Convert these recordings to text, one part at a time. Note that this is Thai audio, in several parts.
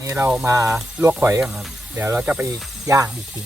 นี่เรามาลวกหอยกันครับ เดี๋ยวเราจะไปย่างอีกที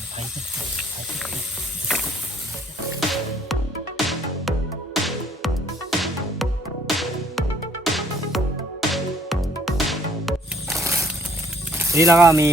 นี่เราก็มี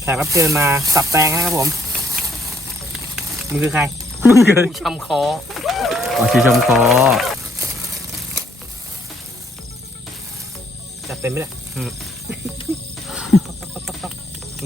แขกรับเชิญมาสับแตงนะครับผมมึงคือใครมึงเกินชำคออ๋อชีชมคอจะเป็นไหมเนี่ย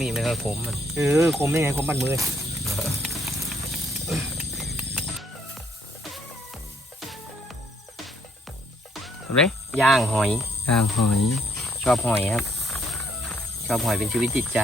มีไม่ค่อยคมมันเออคมได้ไงคมบันมือทำไรย่างหอย ย่างหอย ชอบหอยครับ ชอบหอยเป็นชีวิตจิตใจ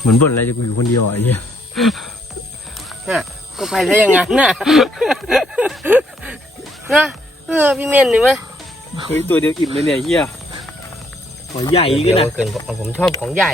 เหมือนบ่นอะไรจะกูอยู่คนเดียวอะไอ้เหี้ยก็ไปซะอย่างนั้นน่ะ นะเออพี่เม่นนี่ไหมเฮ้ยตัวเดียวอิ่มเลยเนี่ยเฮีย หอยใหญ่ก็เดี๋ยวนะเกินผมผมชอบของใหญ่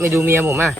ไม่ดูเมียผมอะ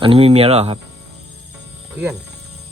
อันนี้มีเมียแล้วเหรอครับ เพื่อน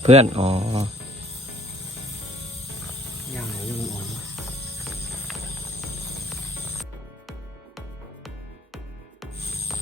เพื่อน อ๋อย่างหอยมันอ่อน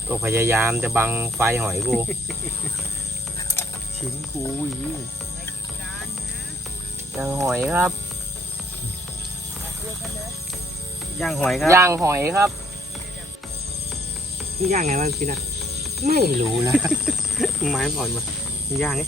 ก็พยายามจะบังไฟหอยกู ชิ้นกูอีย่างหอยครับ ย่างหอยครับย่างหอยครับนี่ย่างไงบ้างพี่นะไม่รู้นะ ไม้อ่อนมานี่ย่างนี่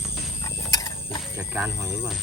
จัดการหอยก่อน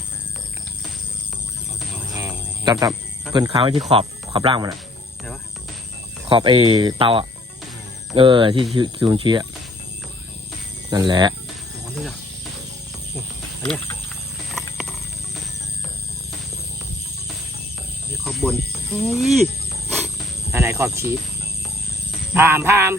เอาแห้งๆเลยตับตับเพื่อนค้างไว้ที่ขอบขอบล่างมันอะไหนวะขอบไอ้เตาอะเออ ที่คิวคิวมันชี้อะนั่นแหละร้อนนี่นะโอ้อันเนี้ยนี่ขอบบนเฮ้ย อันไหนขอบชีสพามพาม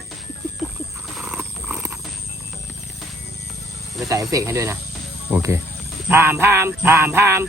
จะใส่เอฟเฟกต์ให้ด้วยนะโอเคพามพามพามพาม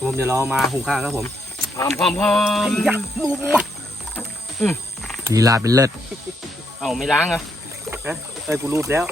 ผมเดี๋ยวเรามาหุงข้าวครับผมพามพามพามยักมุมมาลีลาเป็นเลิศ เอาไม่ล้างเหรอะเอ้ยกูรูปแล้ว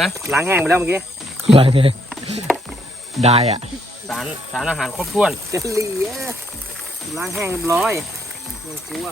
นะล้างแห้งไปแล้วเมื่อกี้ได้ ได้อะ สารสารอาหารครบถ้วนจะเหลียล้างแห้งเรียบร้อยไม่ต้องกลัว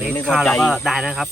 นี่ไม่พอข้าวใจเราก็ได้นะครับ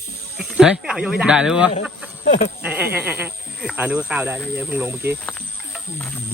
เฮ้ยอ้าวยังไม่ได้ได้เลยวะเอ๊ะเอ๊ะเอ๊ะเอ๊ะอ่านึกว่าข้าวได้แล้วเดี๋ยวเพิ่งลงเมื่อกี้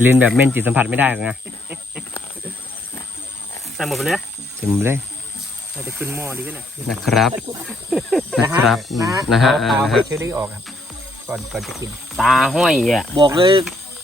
เรียนแบบเม่นจิตสัมผัสไม่ได้หรอกนะใส่หมดไปเลยนะเต็มเลยเราจะขึ้นหม้อดีกันนะนะครับ นะครับนะฮะนะฮะเอานะเอาฮะเชอรี่ออกครับ ก่อนก่อนจะกิน ตาห้อยอะบอกเลย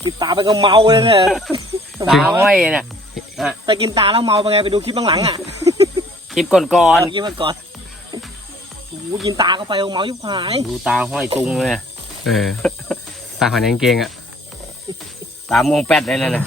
กินตาไปก็เมาเลยเนี่ยตาห้อยน่ะแต่กินตาแล้วเมาเป็นไงไปดูคลิปบ้างหลังอะคลิปก่อนก่อนคลิปมาก่อนโอ้โหกินตาเข้าไปเมายุบหายๆดูตาห้อยตุงเลยเออตาหอนกางเกงอะตามวงแป๊ดเลยนั่นน่ะ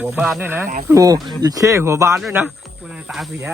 หัวบานด้วยนะโอ้ยเข้หัวบานด้วยนะคุณนายตาเสีย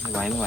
ไม่ไหวไม่ไหว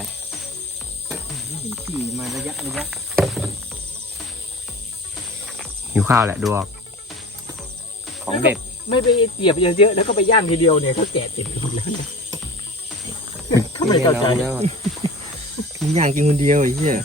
เห็นขี่มาระยะระยะ หิวข้าวแหละดูออกของเด็ด ไม่ไปเกียบเยอะๆแล้วก็ไปย่างทีเดียวเนี่ยเขาแกะเต็มไปหมดแล้วเนี่ยเขาไม่เข้าใจมึงย่างกินคนเดียวไอ้เหี้ย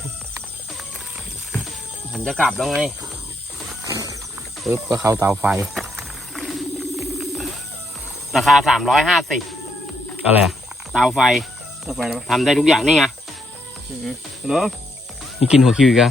ผมจะกลับแล้วไงปึ๊บก็เข้าเตาไฟ ราคาสามร้อยห้าสิบอะไรอะเตาไฟต่อไปแล้วทำได้ทุกอย่างนี่ไงเหรอนี่กินหัวคิวอีกอะ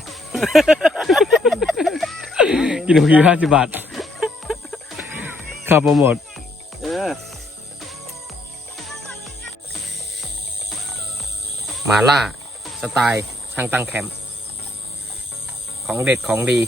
กินหัวคิวห้าสิบบาทค่าโปรโมทเออหมาล่า สไตล์ช่างตั้งแคมป์ ของเด็ดของดี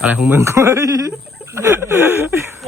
อะไรของมึง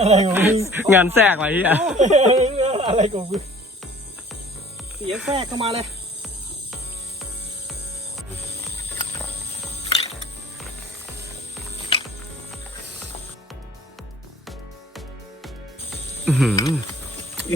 อะไรของมึง งานแทรกอะไรที่อะอะไรของมึง เสียแทรกเข้ามาเลย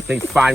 ติดฟัน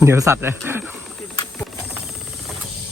เหนียวสัตว์เลย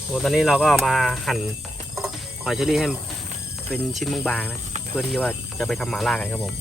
โอ้ตอนนี้เราก็มาหั่นหอยเชอรี่ให้เป็นชิ้นบางๆนะ เพื่อที่ว่าจะไปทำหมาล่ากันครับผม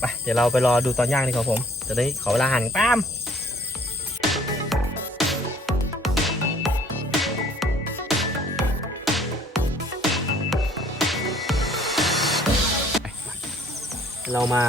ไปเดี๋ยวเราไปรอดูตอนย่างดีกว่าผม จะได้ขอเวลาหั่นแป๊ม เรามา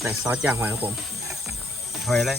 ใส่ซอสย่างหอยครับผม หอยอะไร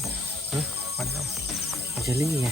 หอยเชอรี่ไง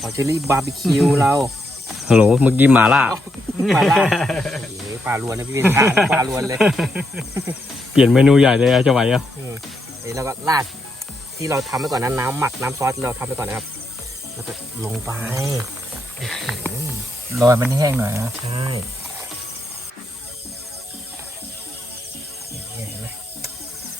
หอยเชอรี่บาร์บีคิวเราฮัลโหลเมื่อกี้หมาล่า ปลาล่าโอ้ยปลาลวนนะพี่เป็นปลาปลาลวนเลยเปลี่ยนเมนูใหญ่เลยอะจะไหวอะอืมเดี๋ยวเราก็ราดที่เราทำไปก่อนนั้นน้ำหมักน้ำซอสที่เราทำไปก่อนนะครับ แล้วก็ลงไปรอยมันแห้งหน่อยนะใช่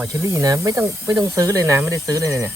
อยเชอรี่นะไม่ต้องไม่ต้องซื้อเลยนะ ไม่ได้ซื้อเลยเนี่ย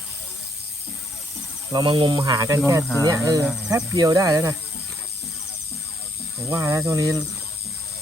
เรามางมหากันแค่ทีเนี้ยเออแค่เดียวได้แล้วนะผมว่าแล้วช่วงนี้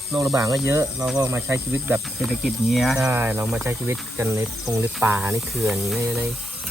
โรคระบาดก็เยอะ เราก็มาใช้ชีวิตแบบเศรษฐกิจเงี้ยใช่เรามาใช้ชีวิตกันในตรงในป่าในเขื่อนในอะไร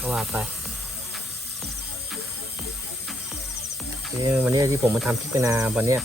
ก็ว่าไปนี่วันนี้ที่ผมมาทำคลิปไปนาวันเนี้ย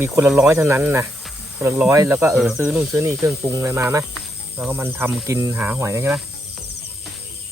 มีคนละร้อยเท่านั้นนะคนละร้อยแล้วก็เออซื้อนู่นซื้อนี่เครื่องปรุงอะไรมาไหม เราก็มันทำกินหาหอยกันใช่ไหม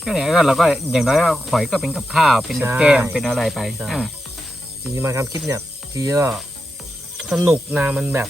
ก็เนี่ยก็เราก็อย่างน้อยก็หอยก็เป็นกับข้าวเป็นกับแก้มใช่เป็นอะไรไปใช่อะจริงๆมาทำคลิปเนี่ยทีก็สนุกนะมันแบบ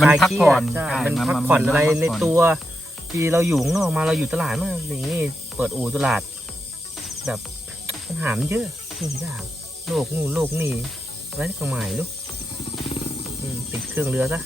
มันคลายพักเครีผ่ยอดนใช่ใช่มันมาพักมาผ่อนอะไรมาพักในผ่อนตัว ที่เราอยู่ข้างนอกมาเราอยู่ตลาดมากอย่างนี้เปิดอู่ตลาด แบบปัญหามันเยอะทุกอย่างโลกนู่นโลกนี่อะไรก็ใหม่ลูกอืม ติดเครื่องเรือซะ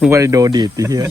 รู้ว่าโดดีดทีเดียว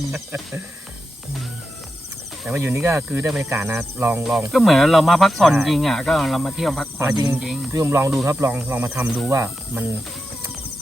แต่มาอยู่นี่ก็คือได้บรรยากาศนะลองลอง ก็เหมือนเรามาพักผ่อนใช่จริงอะก็เรามาเที่ยวพักผ่อนเอาจจริงริงพี่อมลองดูครับลองลองมาทำดูว่ามัน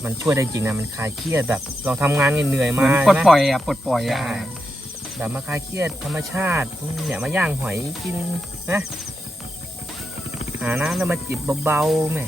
มันช่วยได้จริงนะมันคลายเครียดแบบ เราทำงานเหนื่อยๆเหมามือนปลดใช่ไหมปล่อยอะปลดปล่อยอะใช่แบบมาคลายเครียดธรรมชาติเนี่ยมาย่างหอยกินนะหาน้ำแล้วมาจิบเบาๆแหม่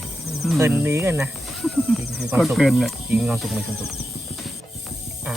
เพลินนี้กันนะจริง มีความสุขเพลินเลยจริงมีความสุขมีความสุขอะ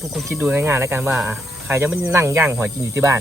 ทุกคนคิดดูง่ายๆแล้วกันว่าอะใครจะไม่นั่งย่างหอยกินอยู่ที่บ้าน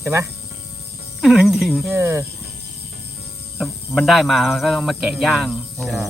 ใช่ไหมจริงเออๆมันได้มาก็ต้องมาแกะย่างโอ้ใช่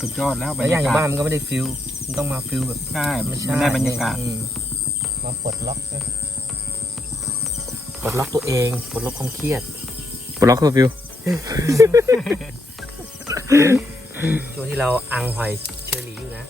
สุดยอดแล้วบรแล้วรย่างยาอยู่กาบ้าศนมันก็ไม่ได้ฟิลมันต้องมาฟิลแบบใช่ไม่ใช่มันได้บรรยากาศอืมมาปลดล็อกนะปลดล็อกตัวเองปลดล็อกความเครียด ปล็อกเคอร์ฟิว ช่วงที่เราอังหอยเชอรี่อยู่นะ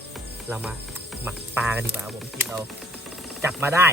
เรามาหมักปลากันดีกว่าครับผมที่เราจับมาได้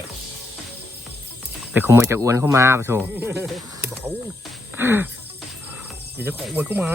แต่ขโมยจากอวนเข้ามาปะโถบอกเขาเดี๋ยวจะของอวนเข้ามา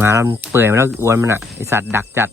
มาแล้วมันเปื่อยมาแล้วอวนมันอะไอสัตว์ดักจัด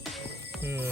อืม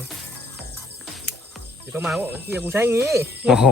เดี๋ยวก็มาว่าเฮียกูใช้อย่างงี้ โอ้โห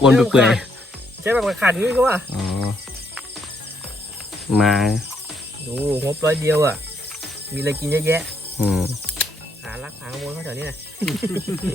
อวนเปื่อยใช้แบบขาดอย่างงี้ก็ว่าๆอ๋อ มา ดูงบร้อยเดียวอะ มีอะไรกินเยอะแยะอืมหารักหาขโมยเขาแถวนี้นะ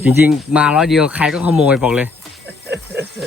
จริง ๆ มาร้อยเดียวใครก็ขโมยบอกเลย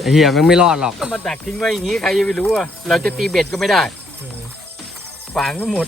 ไอ้เหี้ยแมันไม่รอดหรอกก็มาดักทิ้งไว้อย่างนี้ใครจะไปรู้อะเราจะตีเบ็ดก็ไม่ได้อืมฝังก็หมด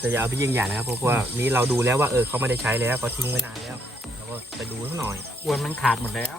แต่อย่าเอาไปเยี่ยงอย่างนะครับเพราะว่านี้เราดูแล้วว่าเออเขาไม่ได้ใช้แล้วเขาทิ้งไว้นานแล้วเราก็ไปดูสักหน่อยอวนมันขาดหมดแล้ว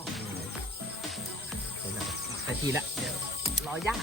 นาทีละเดี๋ยวรอย่าง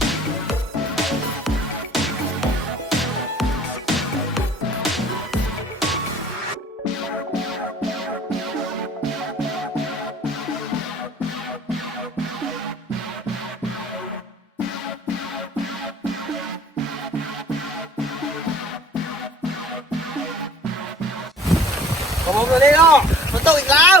ของผมตัวนี้ก็มันตกอีกแล้ว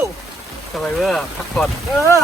ทำไมเมื่อพักผ่อนเออ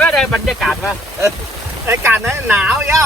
ก็ได้บรรยากาศมารายการนั้นหนาวเย้า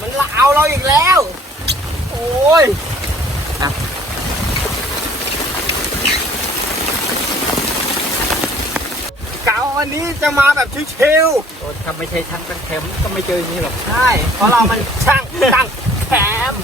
มันลาวเราอีกแล้ว โอ้ยเก่าวันนี้จะมาแบบชิวถ้าไม่ใช่ชั้นเป็นแคมป์ก็ไม่เจออย่างนี้หรอกๆใช่ เพราะเรามันช่างตั้งแคมป์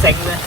เซ็งเลย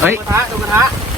เฮ้ยดูกระทะดูกระทะกระทะ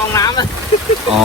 ลองน้ำนะอ๋อ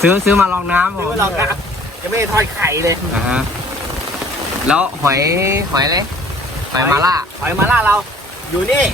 ซื้อซื้อมาลองน้ำซื้อมาลองน้ำยังไม่ได้ทอดไข่เลยอ่าฮะแล้วหอยหอยเลยหอยมาล่าหอยมาล่าเรา อยู่นี่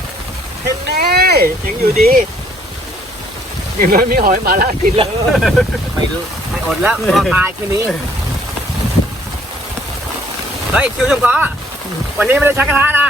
เห็นแน่ยังอยู่ดีอย่างน้อยมีหอยมาล่ากินแล้วไม่รู้ไม่อดแล้วรอตายคืนนี้เฮ้ยคิวชมก้อวันนี้ไม่ได้ชักกระทะนะ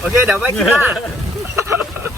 โอเคเดี๋ยวไม่กินหน้า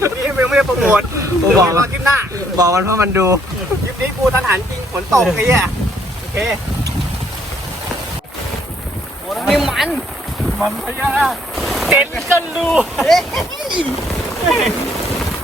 วันนี้ยังไม่ได้โปรโมทกูบอกมากินหน้าบอกมันเพราะมันดูคลิปนี้กูทันหันจริงฝนตกไอ้เหี้ยโอเคนี่มันมันพยาเต็นกันดู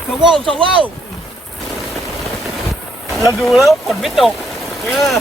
สวอลสวอลเราดูแล้วฝนไม่ตกเออ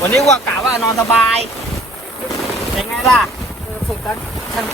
วันนี้ว่ากะว่านอนสบายเป็นไงล่ะสุดทันทัน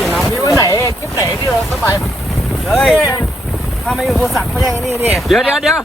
กันนี่วันไหนคลิปไหนที่เราสบายเฮ้ยถ้าไม่มีโทรศัพท์ไม่ใช่นี่นี่เดี๋ยวเดี๋ยวเดี๋ยว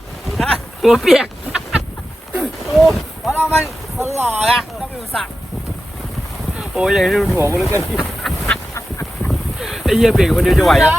หัวเปียกเพราะเรามันคนหล่อไงต้องมีโทรศัพท์โอ้ยอย่างนี้ดูหัวกูเหลยกันไอ้เหี้ยเปียกคนเดียวจะไหวอะ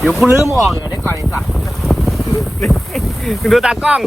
เดี๋ยวกูลืมออกเดี๋ยวได้ก่อนไอ้สัสดูตากล้อง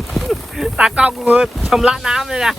ตากล้องกูชำระน้ำเลยนะ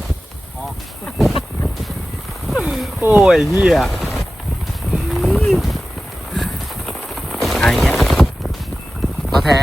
โอ้ยเหี้ย ไอ้เหี้ยก็แท้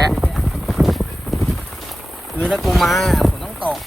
คือถ้ากูมาฝนต้องตก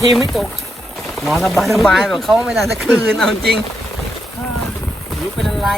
ทีมไม่ตกนอนสบายสบายแบบเขาไม่ได้สักคืนเอาจริงรู้เป็นอะไร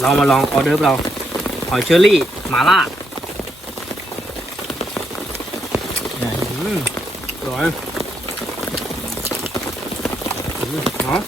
เรามาลองออเดอร์ฟเรา หอยเชอรี่หมาล่าอืมอร่อยอืม เนาะ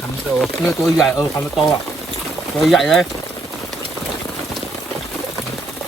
คำโตเนี่ยตัวใหญ่เออคำโตอะตัวใหญ่เลย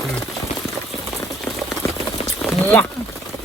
อืมมั่ว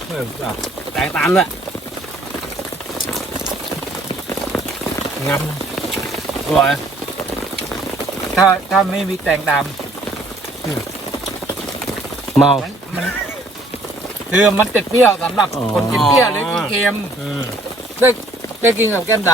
เออจ้ะแตกตามเลยงามอร่อยถ้าถ้าไม่มีแตงดเมาำมันมัน คือมันติดเปรี้ยวสำหรับอ๋อคนกินเปรี้ยวหรือกินเค็มอืม ได้ได้กินกับแก้มด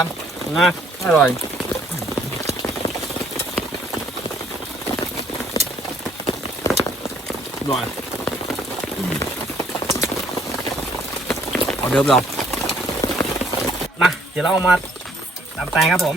นะำอร่อยอร่อยออเดอร์ฟเรามา เดี๋ยวเราเอามาตำแตงครับผม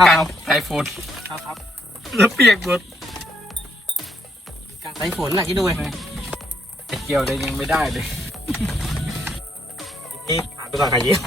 ครับการไทยฟูดครับแล้วเปียกหมดกลางสายฝนน่ะคิดดูไงไอ้เกี่ยวเลยยังไม่ได้เลยนี่ผ่านไปก่อนใครยิ้ม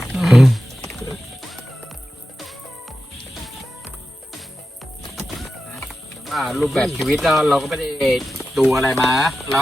ว่ารูปแบบชีวิตเราเราก็ไม่ได้ดูอะไรมาเรา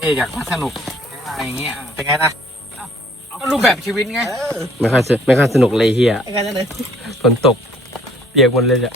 เอยอยากมาสนุกอะไรอย่างเงี้ยเป็นไงล่ะก็รูปแบบชีวิตไงเออไม่ค่อยสไม่ค่อยสนุกเลยเฮียเป็นไงนั่นเลยฝนตก เปียกหมดเลยอะ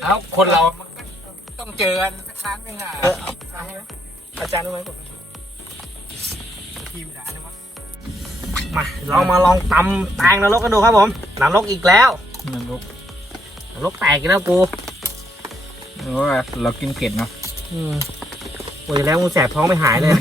แล้วคนเรามันก็ต้องเจอกันสักครั้งหนึงอะเออเอาอาจารย์รู้ไหมผมทีมร้านวะมาเรามาลองตำแตงนรกกันดูครับผมนรกอีกแล้วมันลุกนรกแตกอีกแล้วกูเพราะว่าเรากินเผ็ดเนาะอืมโอ้ยแล้วมึงแสบท้องไม่หายเลย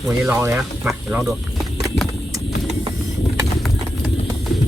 โอ้ยลองเลยนะมาเดี๋ยวลองดู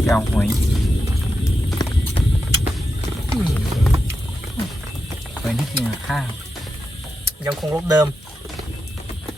แก้วหอย หอยนี่กินกับข้าวยังคงรสเดิม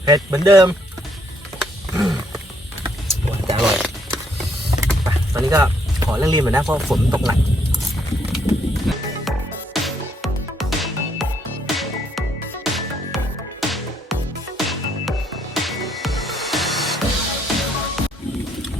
เผ็ดเหมือนเดิมโอ้ยจะอร่อยไปตอนนี้ก็ขอเรื่องรีบหน่อยนะเพราะฝนตกหนัก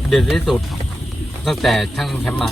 เด็ดที่สุด ตั้งแต่ช่างแคมป์มา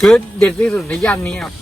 คือเด็ดที่สุดในย่านนี้ครับ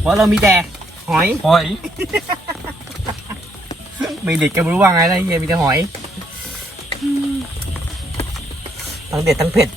เพราะเรามีแต่หอย หอยไม่เด็ดก็ไม่รู้ว่าไงนะเฮียมีแต่หอย ทั้งเด็ดทั้งเผ็ด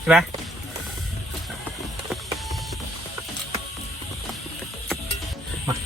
ใช่ไหม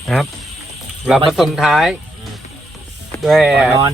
นะครับ เรามาส่งท้าย ด้วยก่อนนอน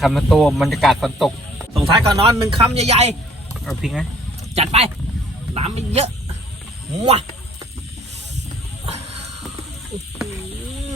คำมาตัวบรรยากาศฝนตก ส่งท้ายก่อนนอนหนึ่งคำใหญ่เอาพริกไหมๆจัดไปน้ำมันเยอะว้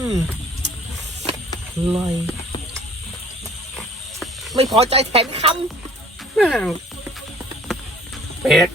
าอร่อย ไม่พอใจแถมคเป็ด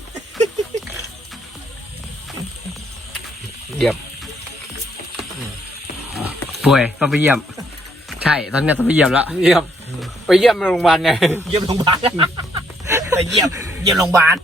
เดี๋ยวป่วยต้องไปเยี่ยม ใช่ ตอนเนี้ยต้องไปเยี่ยมแล้วเยี่ยม ไปเยี่ยมโรงพยาบาลไงำเยี่ยมโรงพยาบาลไปเยี่ยม เยี่ยมโรงพยาบาล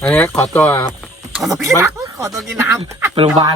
อันนี้ขอตัวครับข อตัวกินน้ำขอตัวกินน้ไปโรงพยาบาล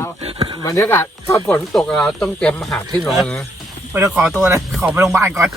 บรรยากาศถ้าฝนตกเราต้องเตรียมอาหารที่นอนนะำไม่ต้องขอตัวเลยขอไปโรงพยาบาลก่อน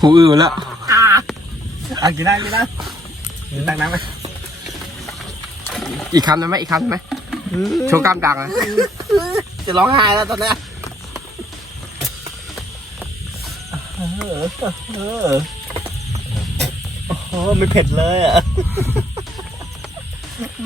หูอื้อแล้วอ่าอะกินได้กินได้ตักน้ำไหมอีกคำได้ไหมอีกคำได้ไหมโชว์กล้ามดังนะจะร้องไห้แล้วตอนเนี้ยโอ้โหไม่เผ็ดเลยอะไม่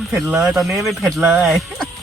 เผ็ดเลย ตอนนี้ไม่เผ็ดเลย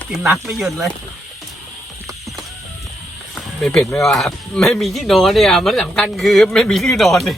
กินน้ำไม่หยุดเลย ไม่เผ็ดไม่ว่า ไม่มีที่นอนเนี่ยมันสำคัญคือไม่มีที่นอนเลย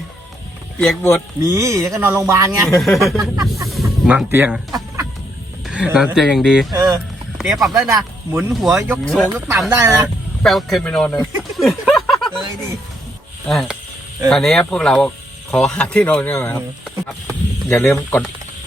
เปียกหมดมีแล้วก็นอนโรงพยาบาลไง นอนเตียงอะนอนเตียงอย่างดี เออเตียปรับได้นะ หมุนหัวยกสูงยกต่ำได้นะ แปลว่าเคยไปนอนเลยเคยดิ อะตอนนี้พวกเราขอหาที่นอนกันก่อนครับครับ อย่าลืมกด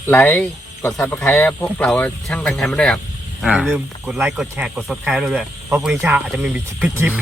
ไลค์ก ดซับสไครต์พวกเราช่างตังแคมไม่ได้วยครับอ่าอย่าลืมกดไลค์กดแชร์กด subscribe ด้วยด้วยเพราะพรุ่งนี้เช้าอาจจะไม่มีปิดคลิป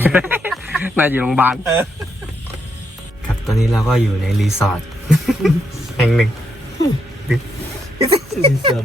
น่าอยู่โรงพยาบาล ครับตอนนี้เราก็อยู่ในรีสอร์ท แห่งหนึ่งรีสอร์ท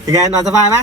เป็นไงนอนสบายไหม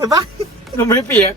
สบายเราไม่เปียก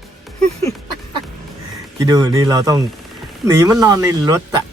คิดดูนี่เราต้องหนีมานอนในรถอะ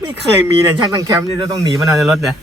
ไม่เคยมีนะช่างตั้งแคมป์ที่จะต้องหนีมานอนในรถเนี่ย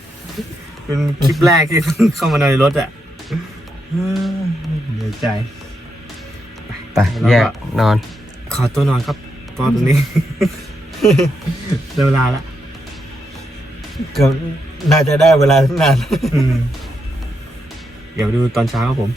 เป็นคลิปแรกที่ต้องเข้ามานอนในรถอะเหนื่อยใจ ไปแยกนอน ขอตัวนอนครับ ตอนตรงนี้ได้เวลาละก็น่าจะได้เวลาทั้งนานอืมเดี๋ยวดูตอนเช้าครับผม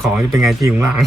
ขอจะเป็นไงที่อยู่ข้างล่าง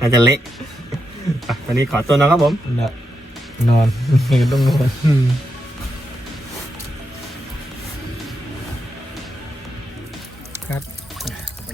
อาจจะเละอะตอนนี้ขอตัวนอนครับผม นอนไม่ต้องนอน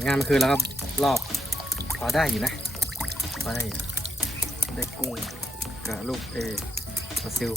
งานเมื่อคืนแล้วครับรอบพอได้อยู่นะพอได้อยู่ได้กุ้งกับลูกเอปลาซิล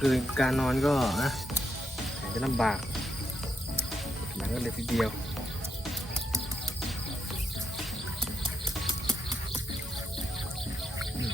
คือการนอนก็นะอาจจะลำบากหลังก็เลยทีเดียว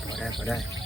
พอได้พอได้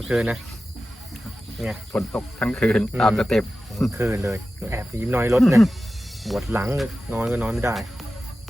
มื่อคืนนะเนี่ยฝนตกทั้งคืนอืมตามสเต็ปเมื่อคืนเลย แอบหนีนอนรถเนี่ยปวดหลังเลยนอนก็นอนไม่ได้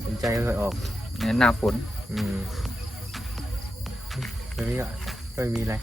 สนใจไม่ค่อยออกเนี่ยหน้าฝนอืมตอนนี้ก็ไม่มีอะไร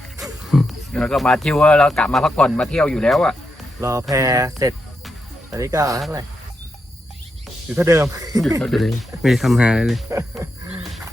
แล้วก็มาเที่ยวเรากลับมาพักผ่อนมาเที่ยวอยู่แล้วอะ รอแพรเสร็จตอนนี้ก็เท่าไหร่อยู่เท่าเดิมอยู่เท่าเดิมไม่ได้ทำหาอะไรเลย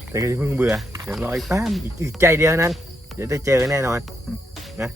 แต่ก็จะเพิ่งเบื่อ เดี๋ยวรออีกแป๊บอีกอีกใจเดียวนั้น เดี๋ยวได้เจอกันแน่นอน นะ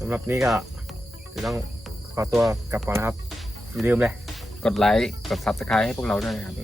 สำหรับนี้ก็เดี๋ยวต้องขอตัวกลับก่อนนะครับ อย่าลืมเลย กดไลค์ กด subscribe ให้พวกเราด้วยนะครับ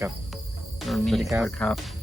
ครับวันนี้สวัสดีครับครับ